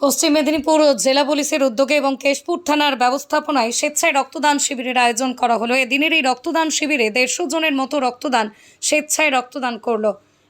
পশ্চিম মেদিনীপুর জেলা পুলিশের উদ্যোগে এবং কেশপুর থানার ব্যবস্থাপনায় স্বেচ্ছায় রক্তদান শিবিরের আয়োজন করা হলো। এদিনের এই রক্তদান শিবিরে দেড়শো জনের মতো রক্তদান স্বেচ্ছায় রক্তদান করল।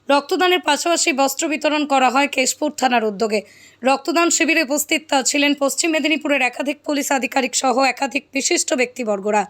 রক্তদানের পাশাপাশি বস্ত্র বিতরণ করা হয় কেশপুর থানার উদ্যোগে। রক্তদান শিবিরে উপস্থিত ছিলেন পশ্চিম মেদিনীপুরের একাধিক পুলিশ আধিকারিক সহ একাধিক বিশিষ্ট ব্যক্তিবর্গরা।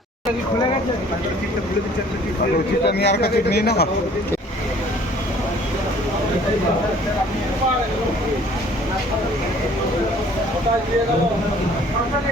আর কাছে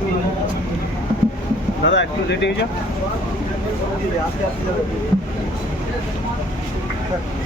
নিয়ে না দাদা একটু রেডি হয়ে যাও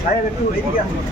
সাহেব একটু এদিকে আসুন।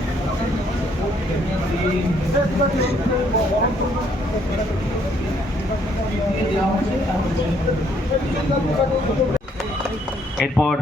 এরপর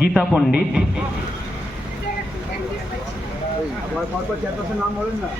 গীতা পণ্ডিত। আমার নাম বলেন না?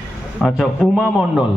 আচ্ছা উমা মণ্ডল।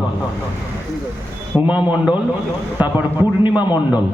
উমা মণ্ডল, তারপর পূর্ণিমা মণ্ডল।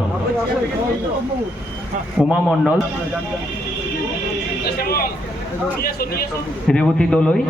উমা মণ্ডল। রেবতী দোলই।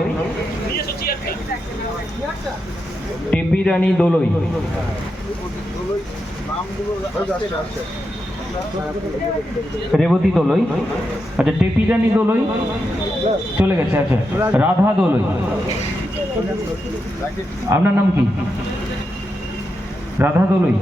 টেপি রানী দোলই। রেবতী দোলই। আচ্ছা টেপি রানী দোলই। চলে গেছে আচ্ছা রাধা দোলই। আপনার নাম কি? রাধা দোলই?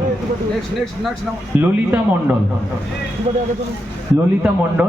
ললিতা মণ্ডল। ললিতা দেবে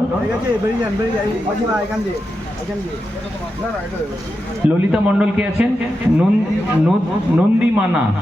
ললিতা মণ্ডল কে আছেন? নন- নন- নন্দীমানা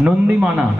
নন্দীমানা।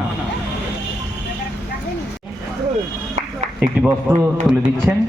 একটি বস্ত্র তুলে দিচ্ছেন।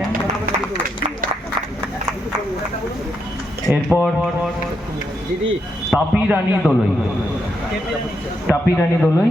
এরপর দিদি। তাপি রানী দোলই। তাপি রানী দোলই।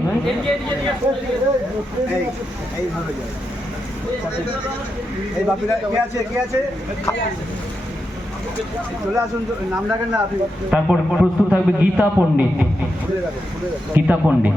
তারপর প্রস্তুত থাকবে গীতা পণ্ডিত। গীতা পণ্ডিত।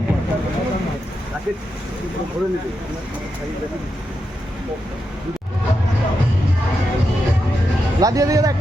লাগিয়ে দিয়ে দেখ।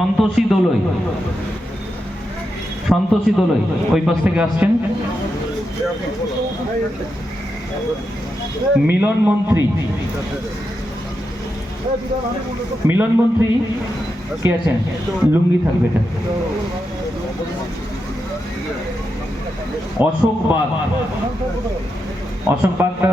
সন্তোষী দোলই। সন্তোষী দোলই, ওই পাশ থেকে আসছেন। মিলন মন্ত্রী। মিলন মন্ত্রী কে আছেন? লুঙ্গি থাকবে এটা। অশোক বাগ। অশোক বাগটা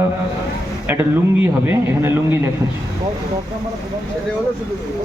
একটা লুঙ্গি হবে, এখানে লুঙ্গি লেখা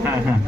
হ্যাঁ হ্যাঁ।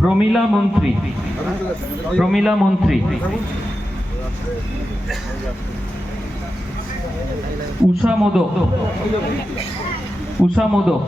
প্রমীলা মন্ত্রী। প্রমীলা মন্ত্রী। উষা মোদক উষা মোদক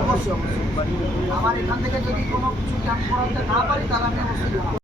অবশ্যই অবশ্যই। আমার এখান থেকে যদি কোনো কিছু ক্যাম্প করাতে না পারি, তাহলে আমি অবশ্যই